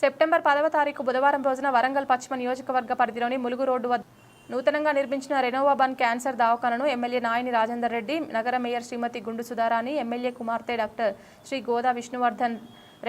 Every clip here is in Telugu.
సెప్టెంబర్ పదవ తారీఖు బుధవారం రోజున వరంగల్ పశ్చిమ నియోజకవర్గ పరిధిలోని ములుగు రోడ్డు వద్ద నూతనంగా నిర్మించిన రెనోవాబాన్ క్యాన్సర్ దవాఖానను ఎమ్మెల్యే నాయని రాజేందర్ రెడ్డి నగర మేయర్ శ్రీమతి గుండు సుధారాణి ఎమ్మెల్యే కుమార్తె doctor Sri Goda Vishnuvardhan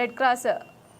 red cross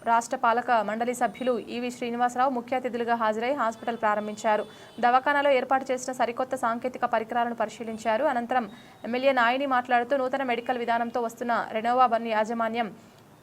రాష్ట్ర పాలక మండలి సభ్యులు ఈవి శ్రీనివాసరావు ముఖ్య అతిథులుగా హాజరై హాస్పిటల్ ప్రారంభించారు. దవాఖానాలో ఏర్పాటు చేసిన సరికొత్త సాంకేతిక పరికరాలను పరిశీలించారు. అనంతరం ఎమ్మెల్యే నాయని మాట్లాడుతూ నూతన మెడికల్ విధానంతో వస్తున్న రెనోవా బన్ యాజమాన్యం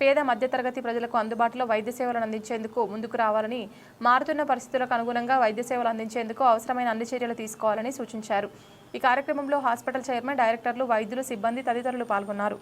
పేద మధ్యతరగతి ప్రజలకు అందుబాటులో వైద్య సేవలను అందించేందుకు ముందుకు రావాలని మారుతున్న పరిస్థితులకు అనుగుణంగా వైద్య సేవలు అందించేందుకు అవసరమైన అన్ని చర్యలు తీసుకోవాలని సూచించారు. ఈ కార్యక్రమంలో హాస్పిటల్ చైర్మన్ డైరెక్టర్లు వైద్యులు సిబ్బంది తదితరులు పాల్గొన్నారు.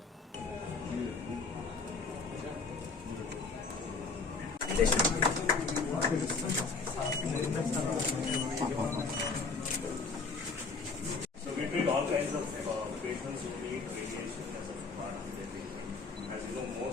So we treat all kinds of uh, patients who need radiation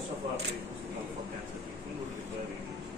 most of our patients come for cancer treatment would require radiation.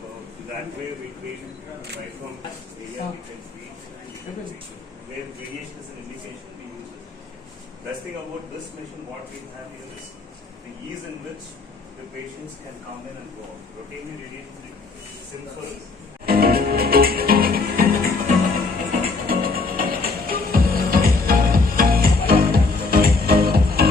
So that way we treat right from area we can treat where radiation is an indication we use it. Best thing about this machine, what we have here is the ease in which the patients can come in and go out. Routinely radiation is simple.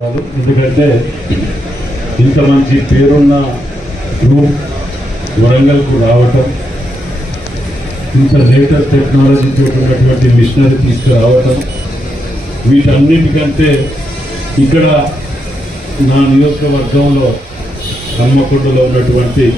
ఎందుకంటే ఇంత మంచి పేరున్న గ్రూప్ వరంగల్కు రావటం ఇంత లేటెస్ట్ టెక్నాలజీ ఉన్నటువంటి మిషనరీ తీసుకురావటం వీటన్నిటికంటే ఇక్కడ నా నియోజకవర్గంలో హమ్మకొండలో ఉన్నటువంటి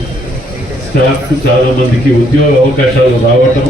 స్టాఫ్కు చాలా మందికి ఉద్యోగ అవకాశాలు రావటం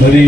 మరి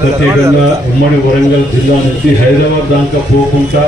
ప్రత్యేకంగా ఉమ్మడి వరంగల్ జిల్లా నుంచి హైదరాబాద్ దాకా పోకుండా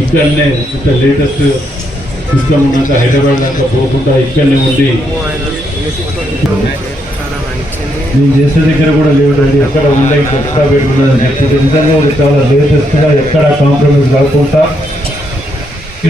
ఇక్కడనే ఇంత లేటెస్ట్ సిస్టమ్ ఉన్నాక హైదరాబాద్ దాకా పోకుండా ఇక్కడనే ఉండి నేను చేసే దగ్గర కూడా లేదండి. ఎక్కడ ఉండే ఎక్స్ట్రా బెడ్ చెప్పి నిజంగా చాలా లేటెస్ట్గా ఎక్కడ కాంప్రమైజ్ కాకుండా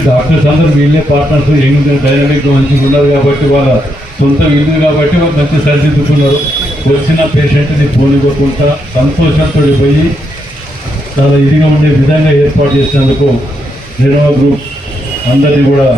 డాక్టర్స్ అందరూ వీళ్ళే పార్ట్నర్స్ ఏమి డైనమిక్ మంచిగా ఉన్నారు కాబట్టి వాళ్ళ సొంత ఇల్లు కాబట్టి వాళ్ళు మంచి సరిదిద్దుకున్నారు. వచ్చిన పేషెంట్ని పోనివ్వకుండా సంతోషంతో పోయి చాలా ఇదిగా ఉండే విధంగా ఏర్పాటు చేసినందుకు రెనోవా గ్రూప్ అందరినీ కూడా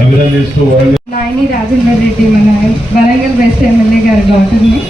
అభినందిస్తూ వరంగల్ నాయని రాజేందర్ రెడ్డి మన వరంగల్ వెస్ట్ ఎమ్మెల్యే గారి డాక్టర్ని.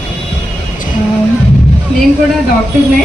నేను కూడా డాక్టర్నే.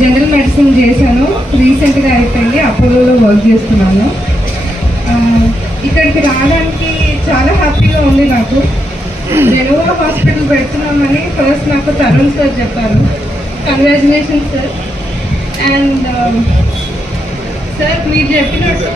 జనరల్ మెడిసిన్ చేశాను. రీసెంట్గా అయిపోయింది. అపోలోలో వర్క్ చేస్తున్నాను. ఇక్కడికి రావడానికి చాలా హ్యాపీగా ఉంది నాకు. రెనోవా హాస్పిటల్ పెడుతున్నామని ఫస్ట్ నాకు తరుణ్ సార్ చెప్పారు. కంగ్రాచులేషన్ సార్ అండ్ సార్ మీరు చెప్పినట్టు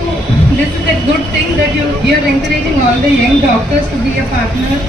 this is a good thing that you you are encouraging all the young doctors to be a partner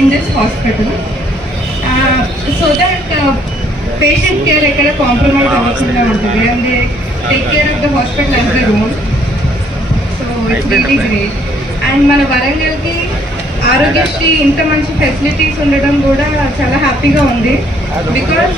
in this hospital so that patient care ఎక్కడ కాంప్రమైజ్ అవ్వకుండా ఉంటుంది. And they take care of the hospital as the role so it's really great and మన వరంగల్కి ఆరోగ్యశ్రీ ఇంత మంచి ఫెసిలిటీస్ ఉండడం కూడా చాలా హ్యాపీగా ఉంది. బికాస్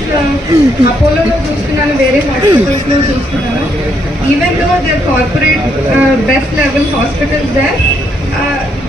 అపోలోలో uh, చూస్తున్నాను వేరే హాస్పిటల్స్లో చూస్తున్నాను. Even though there corporate best level hospitals there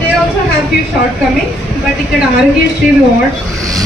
they also have few shortcoming but ఇక్కడ ఆరోగ్యశ్రీ వార్డ్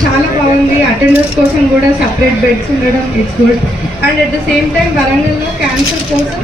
చాలా బాగుంది. అటెండర్స్ కోసం కూడా సపరేట్ బెడ్స్ ఉండడం it's good and at the same time వరంగల్లో క్యాన్సర్ కోసం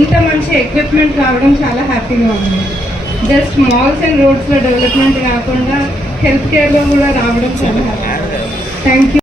ఇంత మంచి ఎక్విప్మెంట్ రావడం చాలా హ్యాపీగా ఉంది. జస్ట్ మాల్స్ అండ్ రోడ్స్లో డెవలప్మెంట్ కాకుండా హెల్త్ కేర్లో కూడా రావడం చాలా థ్యాంక్ యూ.